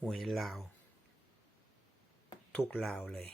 หวยลาว ทุกลาวเลย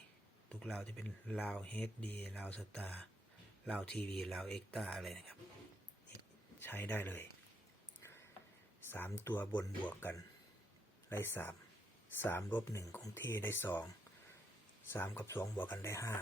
ทุกลาวจะเป็นลาวเฮดดีลาวสตาร์ลาวทีวีลาวเอ็กตาอะไรนะครับ ใช้ได้เลยสามตัวบนบวกกัน ได้สามสามลบหนึ่งของที่ได้สองสามกับสองบวกกันได้ห้า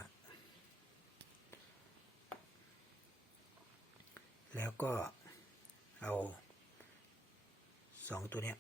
แล้วก็เอา สองตัวเนี้ย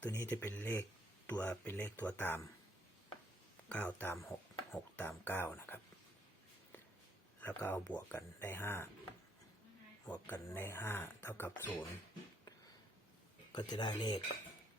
ตัวนี้จะเป็นเลขตัวเป็นเลขตัวตามเก้าตามหกหกตามเก้านะครับ แล้วก็เอาบวกกันได้ห้าบวกกันได้ห้าเท่ากับศูนย์ก็จะได้เลข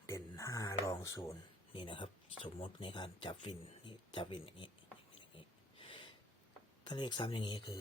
เด่นห้ารองศูนย์นี่นะครับ สมมติในการจับฟินนี่จับฟินอย่างนี้อย่างนี้ ถ้าเลขซ้ำอย่างนี้คือ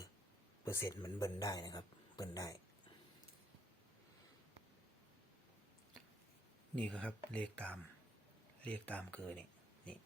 เปอร์เซ็นต์มันเบิ้ลได้นะครับ เบิ้ลได้ นี่ครับเลขตาม เลขตามคือนี่นี่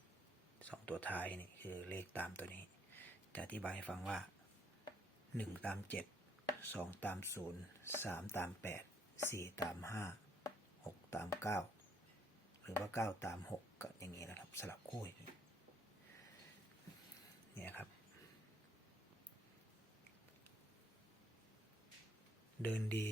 สองตัวท้ายนี่คือเลขตามตัวนี้ จะอธิบายให้ฟังว่าหนึ่งตามเจ็ดสองตามศูนย์สามตามแปดสี่ตามห้าหกตามเก้าหรือว่าเก้าตามหกก็อย่างนี้นะครับสลับคู่อย่างนี้เนี่ยครับ เดินดี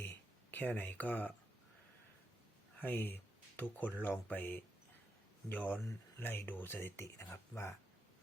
แค่ไหนก็ให้ ทุกคนลองไปย้อนไล่ดูสถิตินะครับ ว่า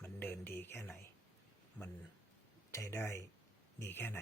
มันเดินดีแค่ไหน มันใช้ได้ดีแค่ไหน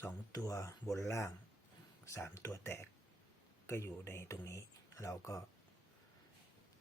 สองตัวบนล่างสามตัวแตกก็อยู่ในตรงนี้ เราก็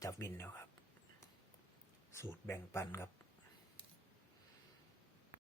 จับบินแล้วครับ สูตรแบ่งปันครับ